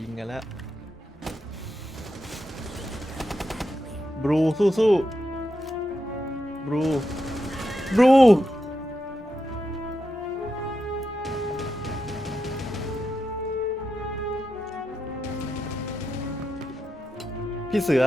ยิงกันแล้วบรูสู้สู้บรูบรูพี่เสือ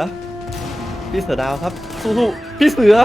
พี่เสือดาวครับ สู้สู้พี่เสือ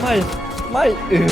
ไม่ ไม่เออ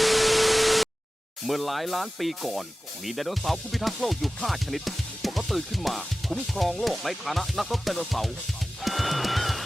เมื่อหลายล้านปีก่อน มีไดโนเสาร์ผู้พิทักษ์โลกอยู่5ชนิดพวกเขาตื่นขึ้นมาคุ้มครองโลกในฐานะนักรบไดโนเสาร์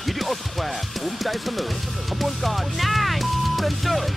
วิดีโอสแควร์ภูมิใจเสนอขบวนการเรนเจอร์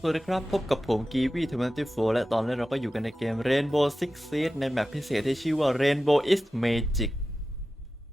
สวัสดีครับ พบกับผมกีวีทเวนตี้โฟและตอนนี้เราก็อยู่กันในเกม Rainbow Six Siege ในแมปพิเศษที่ชื่อว่า Rainbow is Magic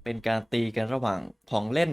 เป็นการตีกันระหว่างของเล่น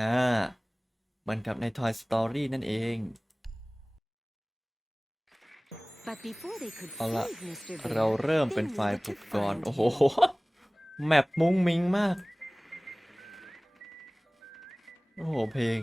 อ่า เหมือนกับใน Toy Story นั่นเอง But before they could เอาละ save Mr. Bear, เราเริ่ม they เป็นฝ่าย needed ปลุ to กก่อน find โอ้โห him. แมปมุ้งมิงมาก โอ้โห เพลง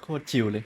โคตรชิลเลย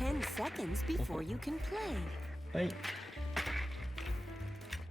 Ten seconds before you can play. เฮ้ย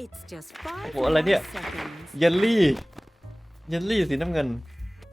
It's just five โอ้โหอะไรเนี่ย more seconds. เยลลี่ เยลลี่สีน้ำเงิน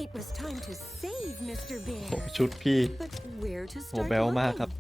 It was time to save Mr. โอ้ Bear. ชุดพี่ But where to โห start แบลมากครับ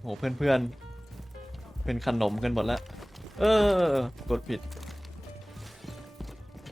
โห เพื่อนๆเป็นขนมกันหมดแล้ว เออ กดผิด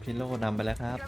พิโลนำไปแล้วครับ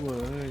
เว้ย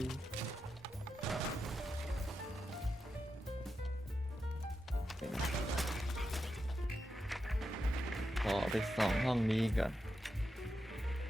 ไปสองห้องนี้ก่อน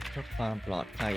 เพื่อความปลอดภัย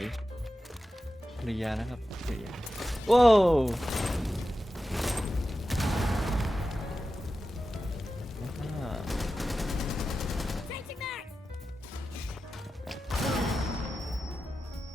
เคลียนะครับเคลียโว้ว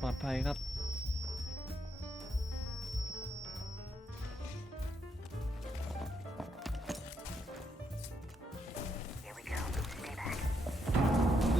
ปลอดภัยครับ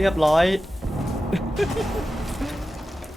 รียบร้อย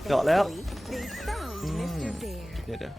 เจาะแล้ว Thankfully, they found Mr. Bear. เดี๋ยวเดี๋ยว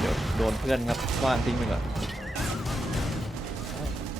เดี๋ยวโดนเพื่อนครับว่างทิ้งไปก่อน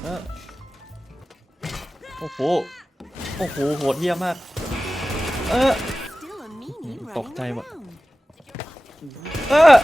เออโอ้โห โอ้โห โหดเหี้ยมาก เออ Still a meanie Mm, running tokcay mà. around. เออ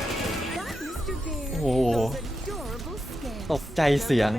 Got Mr. Bear. Oh. Those adorable scamps. ตกใจเสียง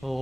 โอ้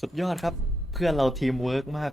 สุดยอดครับ เพื่อนเราทีมเวิร์กมาก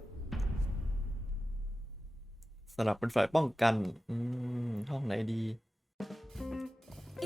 สลับเป็นฝ่ายป้องกัน อืม ห้องไหนดี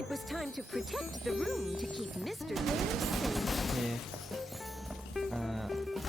It was time to protect the room to keep Mr. Bear safe. โอเคอ่า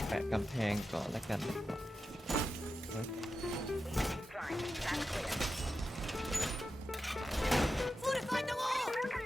แปะกำแพงก่อนแล้วกันเฮ้ย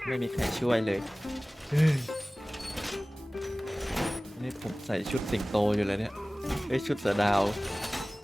ไม่มีใครช่วยเลยเฮ้ยนี่ผมใส่ชุดสิงโตอยู่เลยเนี่ยเอ้ยชุดเสือดาว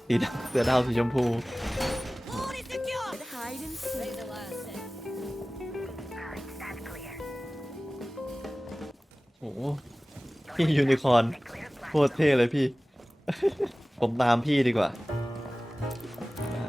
สีดำเสือดาวสีชมพู Hide and seek. โอ้โหพี่ยูนิคอร์นโคตรเท่เลยพี่ ผมตามพี่ดีกว่าอ่า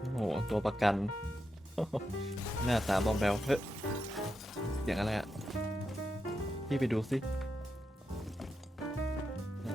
โอ้โห ตัวประกัน หน้าตาบอมแบลเฮ้ยเสียงอะไรอะ พี่ไปดูสิ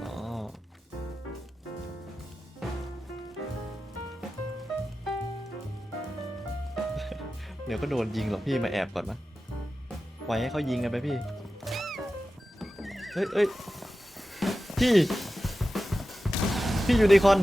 อ๋อเดี๋ยวก็โดนยิงหรอกพี่มาแอบก่อนนะปล่อยให้เขายิงกันไปพี่ เฮ้ยเอ้ยพี่ พี่ยูนิคอน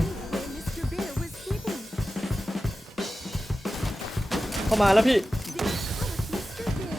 เข้ามาแล้วพี่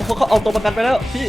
เขาเอาตัวประกันไปแล้วพี่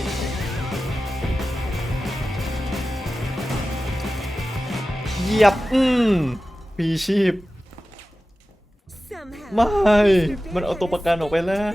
ยียบ อืมมีชีพ ไม่ มันเอาตัวประกันออกไปแล้ว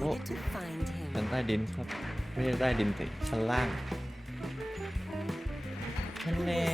โอ้ฉันใต้ดินครับ ไม่ใช่ใต้ดินแต่ชั้นล่าง นั่นแน่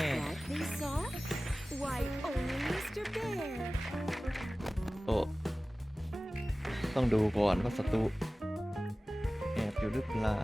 โอ้ ต้องดูก่อนว่าศัตรูแอบอยู่หรือเปล่า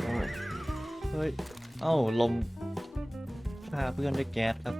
โอ้เฮ้ย เอ้า ลมฆ่าเพื่อนด้วยแก๊สครับ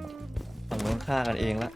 ฝั่งโน้นฆ่ากันเองละ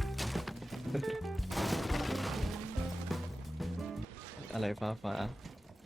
อะไรฟ้าฟ้า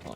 อ๋อ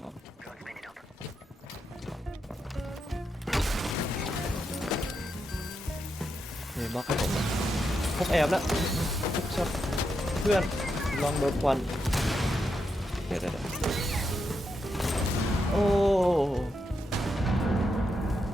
บล็อกให้ผมหน่อยผมแอบแล้วทุกช็อตเพื่อนลองโดนควันเดี๋ยวเดี๋ยวโอ้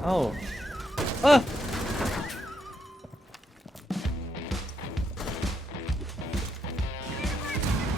เอ้าเออ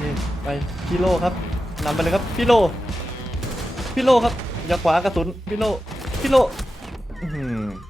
นี่ไปพี่โลครับนำไปเลยครับพี่โลพี่โลครับอย่าขวากระสุนพี่โลพี่โลอื้อ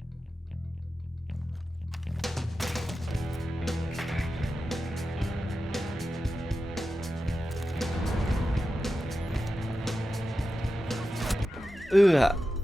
เอื้อ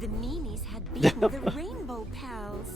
The meanies had beaten the Rainbow Pals.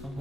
โอ้โห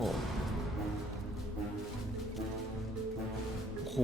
โห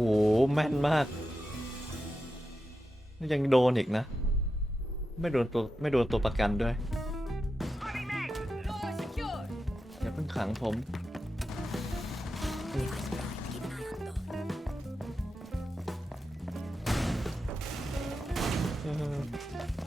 แม่นมาก ยังโดนอีกนะ ไม่โดนตัวไม่โดนตัวประกันด้วย อย่าเพิ่งขังผม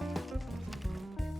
เ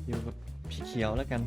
อยู่กับพี่เขียวแล้วกัน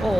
โอ้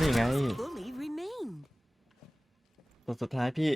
นี่ไง Bully remained. ตัว สุดท้ายพี่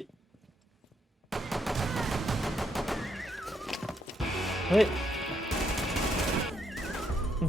เฮ้ย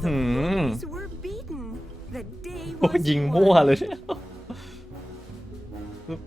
หือ Bullies were beaten. The day โอ้ยิงมั่วเลยเนี่ย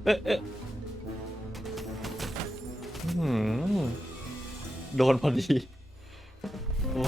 เอ๊ะเอ๊ะโดนพอดีโอ้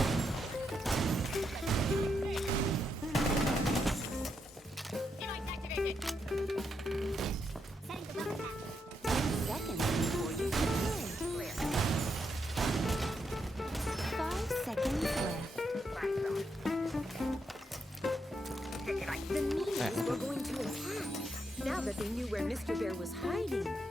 Now that they knew where Mr. Bear was hiding.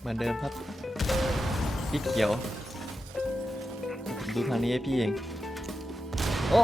เหมือนเดิมครับพี่เขียวผมดูทางนี้ให้พี่เอง โอ้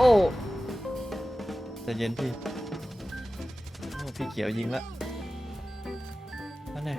ใจะเย็นพี่โอ้พี่เขียวยิงละนั่นไง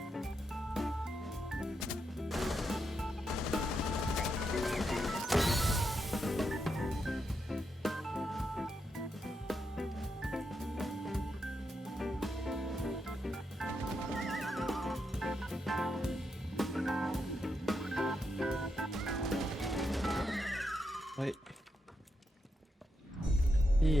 พี่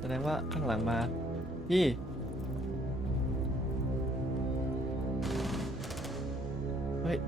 แสดงว่าข้างหลังมา พี่ เฮ้ย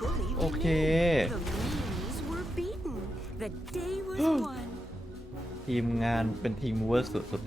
Bully Okay. remained. The meanies were beaten. The day was won. ทีมงานเป็นทีมเวิร์กสุด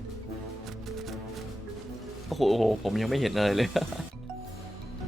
ๆโอ้โหโอ้โห ผมยังไม่เห็นอะไรเลย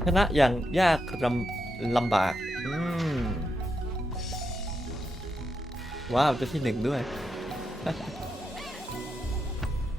ชนะอย่างยากลำลำบาก อืม ว้าวจะที่หนึ่งด้วย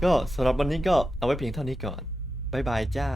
ก็สำหรับวันนี้ก็เอาไว้เพียงเท่านี้ก่อน บ๊ายบายจ้า